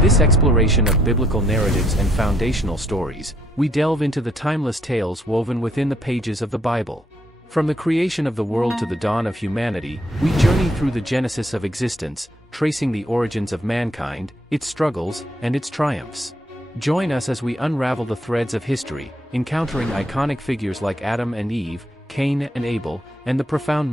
This exploration of biblical narratives and foundational stories, we delve into the timeless tales woven within the pages of the Bible. From the creation of the world to the dawn of humanity, we journey through the genesis of existence, tracing the origins of mankind, its struggles, and its triumphs. Join us as we unravel the threads of history, encountering iconic figures like Adam and Eve, Cain and Abel, and the profound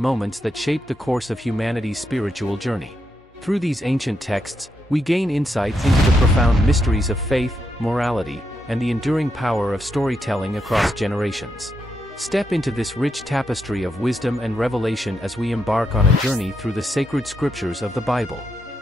moments that shaped the course of humanity's spiritual journey. Through these ancient texts, we gain insight into the profound mysteries of faith, morality, and the enduring power of storytelling across generations. Step into this rich tapestry of wisdom and revelation as we embark on a journey through the sacred scriptures of the Bible.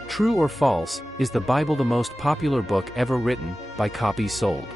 True or false, is the Bible the most popular book ever written, by copies sold?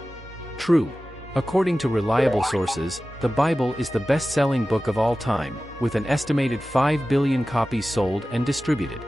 True. According to reliable sources, the Bible is the best-selling book of all time, with an estimated 5 billion copies sold and distributed.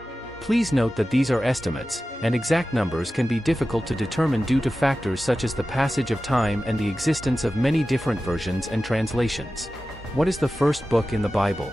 Please note that these are estimates, and exact numbers can be difficult to determine due to factors such as the passage of time and the existence of many different versions and translations. What is the first book in the Bible?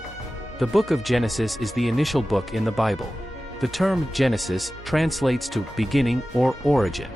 The book of Genesis is the initial book in the Bible. The term Genesis translates to beginning or origin.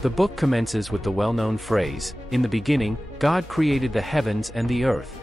The book commences with the well-known phrase, In the beginning, God created the heavens and the earth.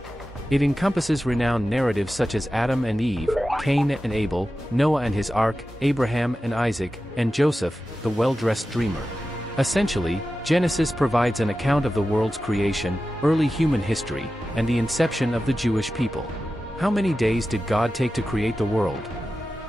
It encompasses renowned narratives such as Adam and Eve, Cain and Abel, Noah and his ark, Abraham and Isaac, and Joseph, the well-dressed dreamer. Essentially, Genesis provides an account of the world's creation, early human history, and the inception of the Jewish people. How many days did God take to create the world?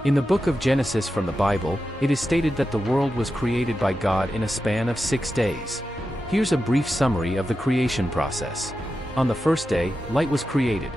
In the book of Genesis from the Bible, it is stated that the world was created by God in a span of six days. Here's a brief summary of the creation process. On the first day, light was created.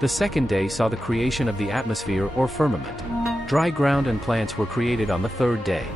The second day saw the creation of the atmosphere or firmament. Dry ground and plants were created on the third day.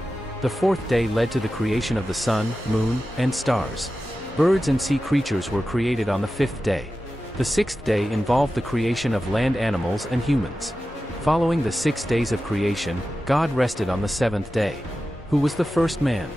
The fourth day led to the creation of the sun, moon, and stars. Birds and sea creatures were created on the fifth day. The sixth day involved the creation of land animals and humans. Following the six days of creation, God rested on the seventh day. Who was the first man?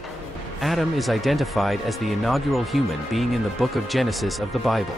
Adam is identified as the inaugural human being in the book of Genesis of the Bible.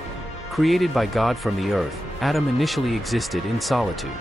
Created by God from the earth, Adam initially existed in solitude.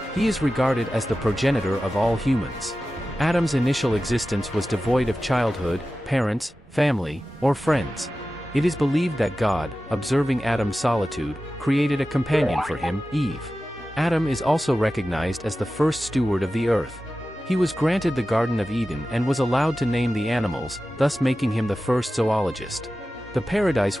He is regarded as the progenitor of all humans. Adam's initial existence was devoid of childhood, parents, family, or friends. It is believed that God, observing Adam's solitude, created a companion for him, Eve. Adam is also recognized as the first steward of the earth. He was granted the Garden of Eden and was allowed to name the animals, thus making him the first zoologist. The paradise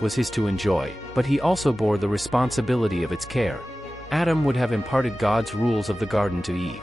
was his to enjoy, but he also bore the responsibility of its care. Adam would have imparted God's rules of the garden to Eve.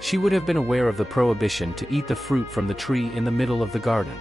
She would have been aware of the prohibition to eat the fruit from the tree in the middle of the garden.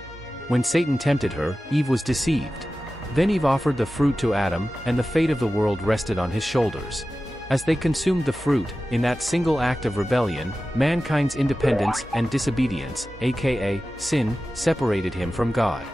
When Satan tempted her, Eve was deceived. Then Eve offered the fruit to Adam, and the fate of the world rested on his shoulders. As they consumed the fruit, in that single act of rebellion, mankind's independence and disobedience, aka, sin, separated him from God.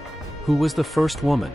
Who was the first woman?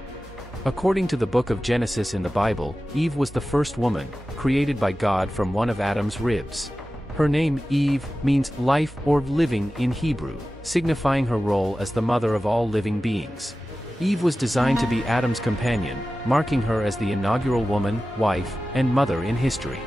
According to the book of Genesis in the Bible, Eve was the first woman, created by God from one of Adam's ribs. Her name, Eve, means life or living in Hebrew, signifying her role as the mother of all living beings. Eve was designed to be Adam's companion, marking her as the inaugural woman, wife, and mother in history.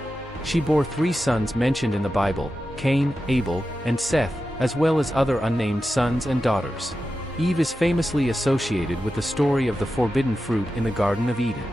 She bore three sons mentioned in the Bible, Cain, Abel, and Seth, as well as other unnamed sons and daughters. Eve is famously associated with the story of the forbidden fruit in the Garden of Eden.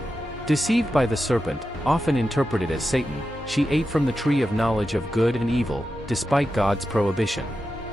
Deceived by the serpent, often interpreted as Satan, she ate from the tree of knowledge of good and evil, despite God's prohibition.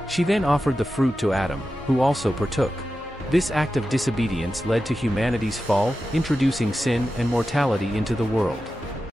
She then offered the fruit to Adam, who also partook. This act of disobedience led to humanity's fall, introducing sin and mortality into the world.